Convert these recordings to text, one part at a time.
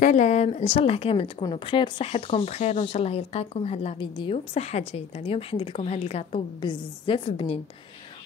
سلام. إن شاء الله كامل تكونوا بخير صحتكم بخير وإن شاء الله يلقاكم هاد la vidéo بصحة جيدة. اليوم حندير لكم هاد الكاطو بزاف بنين.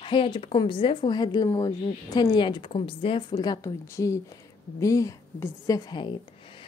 حيعجبكم بزاف وهاد ال moule الثاني يعجبكم بزاف والكاطو تجي بيه بزاف هايل.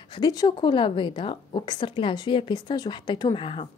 خديت شوكولا بيضاء وكسرت لها شوية pistache وحطيته معاها.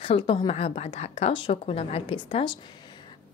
خلطوه مع بعض هكا الشوكولا مع ال pistache.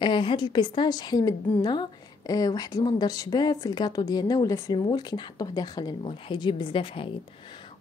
آه هاد ال pistache حيمد لنا آه واحد المنظر شباب في الكاطو ديالنا ولا في ال moule كي نحطوه داخل ال moule حيجي بزاف هايل.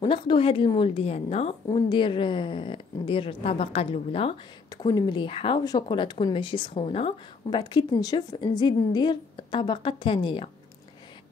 وناخدو هاد ال moule ديالنا وندير آه ندير الطبقة الأولى تكون مليحة وشوكولا تكون ماشي سخونة. ومن بعد كي تنشف نزيد ندير الطبقة الثانية.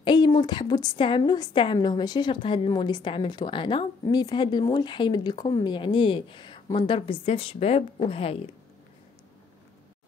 أي moule تحبوا تستعملوه استعملوه. ماشي شرط هاد ال moule اللي استعملته أنا. mais في هاد ال moule حيمد لكم يعني منظر بزاف شباب وهايل.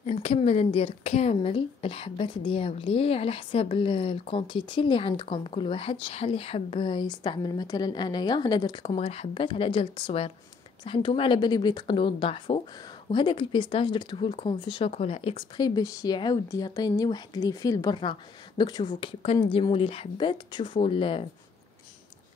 نكمل ندير كامل الحبات دياولي على حساب ال quantité اللي عندكم. كل واحد شحال يحب يستعمل. مثلا أنايا أنا درت لكم غير حبات على أجل التصوير. بصح نتوما على بالي بلي تقدروا تضاعفوا. وهذاك ال pistache درته لكم في الشوكولا exprès باش يعاود يعطيني واحد les fils برا. دوك تشوفوا كي نديمولي الحبات تشوفوا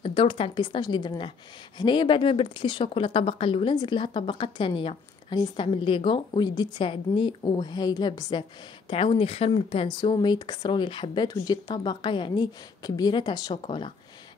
الدور تاع ال pistache اللي درناه. هنايا بعد ما بردت لي الشوكولا الطبقة الأولى نزيد لها الطبقة الثانية. راني نستعمل ليغو ويدي تساعدني وهايلة بزاف. تعاوني خير من ال pinceau ما يتكسروا لي الحبات وتجي الطبقه يعني كبيرة تاع الشوكولا.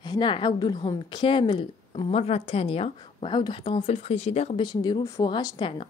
هنا عاودوا لهم كامل مرة تانية وعاودوا حطوهم في الفريجيدير باش نديروا الفوغاج تاعنا.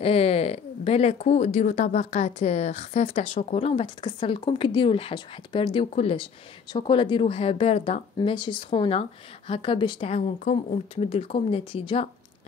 آه بالكو ديروا طبقات آه، خفاف تاع شوكولا ومن بعد تتكسر لكم كي ديروا الحشو حتبرديو كلش شوكولا ديروها باردة ماشي سخونة. هكا باش تعاونكم وتمد لكم نتيجة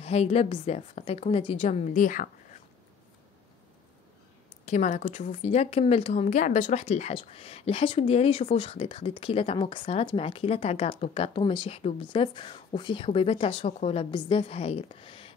هايلة بزاف تعطيكم نتيجة مليحة. كيما راكم تشوفوا فيا كملتهم كاع باش رحت للحشو. الحشو ديالي شوفوا واش خديت. خديت كيلة تاع مكسرات مع كيلة تاع gâteau. gâteau ماشي حلو بزاف وفي حبيبة تاع شوكولا بزاف هايل.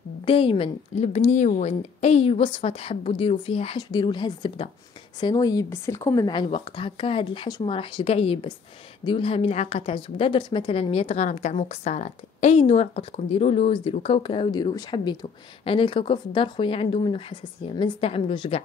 دائما البنيون أي وصفة تحبوا ديروا فيها حشو ديروا لها الزبدة. sinon يبس لكم مع الوقت. هكا هاد الحشو ما راحش كاع يبس. ديروا لها ملعقة تاع زبدة. درت مثلا 100 غرام تاع مكسرات. أي نوع؟ قلت لكم ديروا لوز ديروا كاوكاو ديروا واش حبيتوا. أنا الكاوكاو في الدار خويا عنده منه حساسية. ما نستعملوش كاع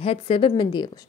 لهذا السبب ما نديروش.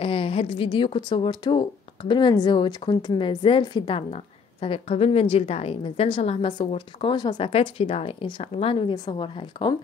آه هاد الفيديو كنت صورته قبل ما نزوج. كنت مازال في دارنا. صافي قبل ما نجي لداري مازال الله ما صورت لكمش وصافيت في داري إن شاء الله نولي نصورها لكم.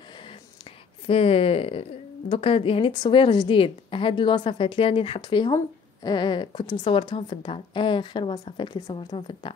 في دوكا يعني تصوير جديد هاد الوصفات اللي راني نحط فيهم آه كنت مصورتهم في الدار آخر وصفات اللي صورتهم في الدار.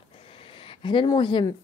هنا المهم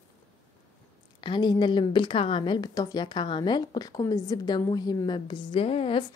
هاني هنا اللي بالكراميل بالطوفيه كراميل قلت لكم الزبدة مهمة بزاف.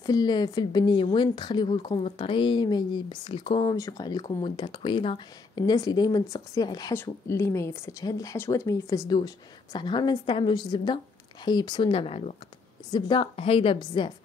في في البني وين تخليه لكم طري ما يبسلكمش يقعد لكم مدة طويلة. الناس اللي دائما تسقسي على الحشو اللي ما يفسدش. هاد الحشوات ما يفسدوش. بصح نهار ما نستعملوش الزبده حيبسولنا مع الوقت. الزبدة هايلة بزاف.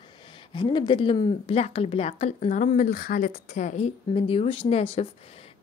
هنا نبدأ نلم بالعقل بالعقل نرمل الخليط تاعي. ما نديروش ناشف.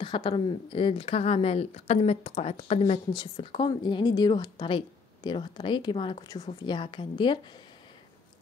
خاطر الكراميل قد ما تقعد قد ما تنشف لكم. يعني ديروه طري ديروه طري كيما راكم تشوفوا فيها هكا ندير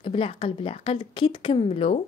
بالعقل بالعقل كي تكملوا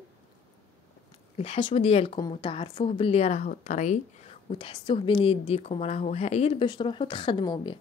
الحشو ديالكم وتعرفوه باللي راهو طري وتحسوه بين يديكم راهو هايل باش تروحوا تخدموا به.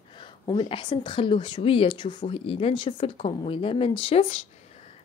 ومن الأحسن تخلوه شوية تشوفوه إلى نشف لكم ولا ما نشفش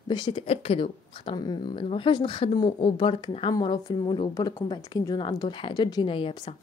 باش تتأكدوا. خاطر ما نروحوش نخدموا وبرك نعمروا في المول وبرك ومن بعد كي نجيو نعضوا الحاجة تجينا يابسة.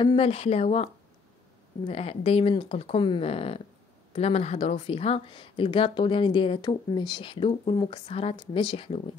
أما الحلاوة دائما نقول لكم بلا ما نهضروا فيها الكاطو اللي راني دايرته ماشي حلو والمكسرات ماشي حلوين.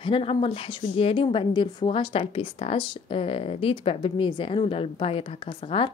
هنا نعمر الحشو ديالي ومن بعد ندير ال fourrage تاع ال pistache آه اللي يتباع بالميزان ولا ال boîtes هكا صغار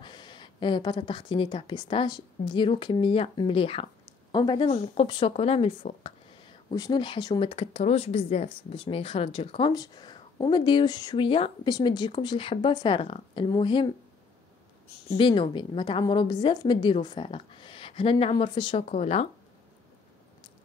آه pâte à tartiner تاع pistache ديروا كمية مليحة. ومن بعد نغلقوا بالشوكولا من الفوق. وشنو الحشو؟ ما تكتروش بزاف باش ما يخرج لكمش وما ديروش شوية باش ما تجيكمش الحبة فارغة. المهم بين وبين ما تعمروا بزاف ما ديروا فارغ. هنا نعمر في الشوكولا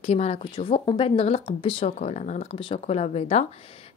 كيما راكم تشوفوا. ومن بعد نغلق بالشوكولا نغلق بالشوكولا بيضاء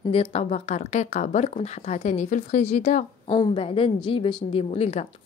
ندير طبقة رقيقة برك ونحطها تاني في الفريجيدير ومن بعد نجي باش نديمو لي الكاطو.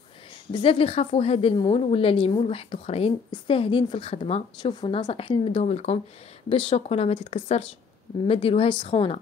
بزاف اللي خافوا هذا ال moule ولا les moules واحد اخرين ساهلين في الخدمة. شوفوا نصائح نمدهم لكم باش الشوكولا ما تتكسرش ما ديروهاش سخونة.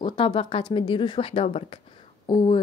وطبقات ما ديروش وحدة برك. و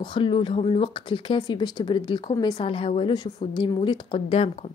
وخلوا لهم الوقت الكافي باش تبرد لكم ما يصير لها والو. شوفوا ديموليت قدامكم.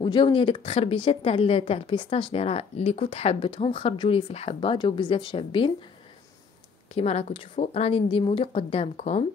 وجاوني هذيك التخربيشات تاع تاع ال pistache اللي راه اللي كنت حابتهم خرجوا لي في الحبة جاو بزاف شابين. كيما راكم تشوفوا راني نديمولي قدامكم.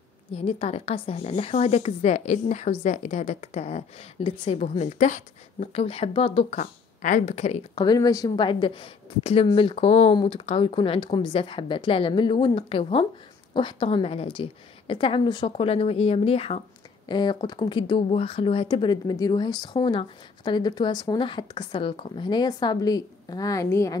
يعني طريقة سهلة. نحو هذاك الزائد نحو الزائد هذاك تاع اللي تصيبوه من تحت. نقيو الحبة دوكا على البكري. قبل ماشي من بعد تتلم لكم وتبقاو يكونوا عندكم بزاف حبات. لا لا من الأول نقيوهم وحطوهم على جهه تعملوا شوكولا نوعية مليحة. آه قلت لكم كي تذوبوها خلوها تبرد ما ديروهاش سخونة. خاطر درتوها سخونة حتكسر لكم. هنايا صابلي غني عن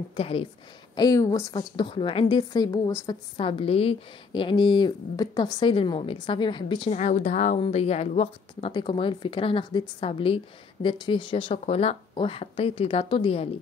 التعريف. أي وصفة تدخلوا عندي تصيبوا وصفة الصابلي يعني بالتفصيل الممل صافي ما حبيتش نعاودها ونضيع الوقت. نعطيكم غير الفكرة. هنا خديت الصابلي درت فيه شوية شوكولا وحطيت الكاطو ديالي.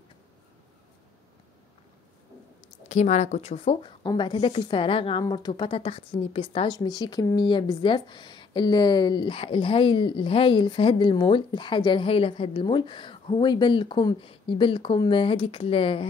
كيما راكم تشوفوا ومن بعد هذاك الفراغ عمرته pâte à tartiner pistache ماشي كمية بزاف. الهايل الهايل في هذا ال moule الحاجة الهايلة في هذا ال moule هو يبان لكم يبان لكم هذيك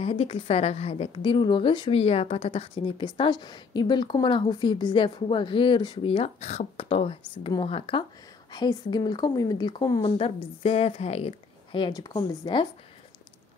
هذيك الفراغ هذاك ديروا له غير شوية pâte à tartiner pistache. يبان لكم راهو فيه بزاف هو غير شوية. خبطوه سقموه هكا. حيسقم لكم ويمد لكم منظر بزاف هايل. حيعجبكم بزاف.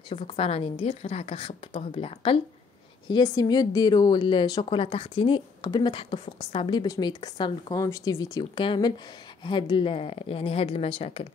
شوفوا كيف راني ندير. غير هكا خبطوه بالعقل. هي c'est mieux ديروا ال chocolat à tartiner قبل ما تحطوا فوق الصابلي باش ما يتكسر لكم تيفيتيو كامل هاد يعني هاد المشاكل.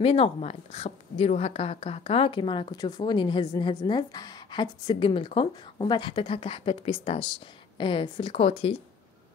mais normal خب ديروا هكا هكا هكا كيما راكم تشوفوا نهز نهز نهز حتى تسقم لكم ومن بعد حطيت هكا حبه pistache آه، في ال côté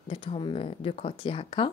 درتهم deux côtés هكا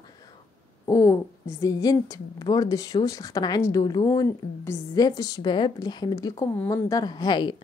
وزينت بورد الشوش لخطر عنده لون بزاف الشباب اللي حيمد لكم منظر هايل.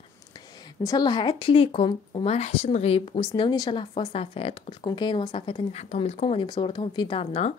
إن شاء الله عدت ليكم وما راحش نغيب وسناوني إن شاء الله في وصفات. قلت لكم كاين وصفات أني نحطهم لكم راني مصورتهم في دارنا.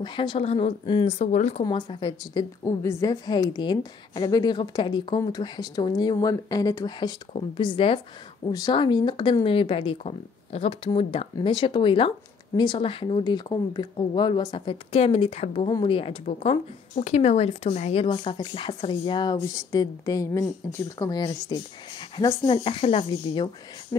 وحان إن شاء الله نصور لكم وصفات جدد وبزاف هايلين. على بالي غبت عليكم وتوحشتوني وما أنا توحشتكم بزاف. و jamais نقدر نغيب عليكم. غبت مدة ماشي طويلة. mais ان شاء الله حنولي لكم بقوة الوصفات كامل اللي تحبوهم واللي يعجبوكم. وكيما ولفتوا معايا الوصفات الحصرية والجدد دائما نجيب لكم غير جديد. حنا وصلنا لآخر la vidéo. ما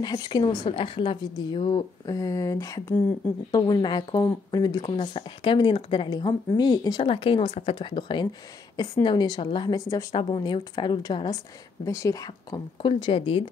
نحبش كي نوصل لآخر la vidéo أه نحب نطول معاكم ونمد لكم نصائح كامل اللي نقدر عليهم. mais إن شاء الله كاين وصفات واحد أخرين. استناوني إن شاء الله. ما تنساوش تابونيو وتفعلوا الجرس باش يلحقكم كل جديد.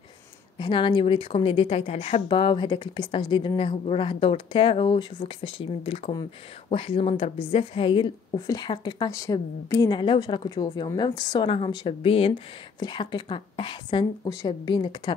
هنا راني وريت لكم les détails تاع الحبة وهذاك ال pistache اللي درناه راه الدور تاعو. شوفوا كيفاش يمد لكم واحد المنظر بزاف هايل. وفي الحقيقة شابين على واش راكم تشوفوا فيهم même في الصورة هم شابين. في الحقيقة أحسن وشابين أكثر.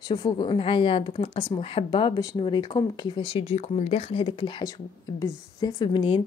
شوفوا معايا دوك نقسموا حبة باش نوري لكم كيفاش يجيكم لداخل. هذاك الحشو بزاف بنين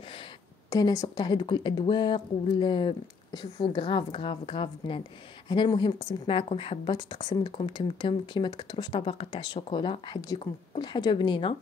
التناسق تاع هذوك الأذواق وال شوفوا غراف غراف غراف بنان. هنا المهم قسمت معكم حبه تقسم لكم تمتم كي ما تكثروش طبقة تاع الشوكولا. حتجيكم كل حاجة بنينة.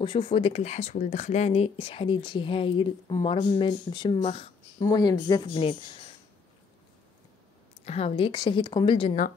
وشوفوا داك الحشو الدخلاني شحال يجي هايل مرمل مشمخ. المهم بزاف بنين. هاوليك شهيتكم بالجنة.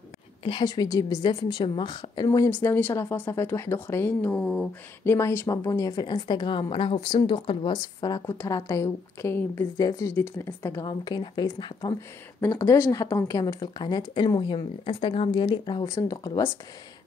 الحشو يجيب بزاف مشمخ. المهم سناوني ان شاء الله في وصفات واحد اخرين واللي ماهيش مابونية في الإنستغرام راهو في صندوق الوصف راكو تراطيو كاين بزاف جديد في الإنستغرام كاين حفايس نحطهم. ما نقدرش نحطهم كامل في القناة. المهم الإنستغرام ديالي راهو في صندوق الوصف.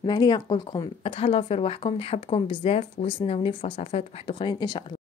ما عليا نقول لكم أتهلاو في رواحكم نحبكم بزاف وسناوني في وصفات واحد أخرين إن شاء الله.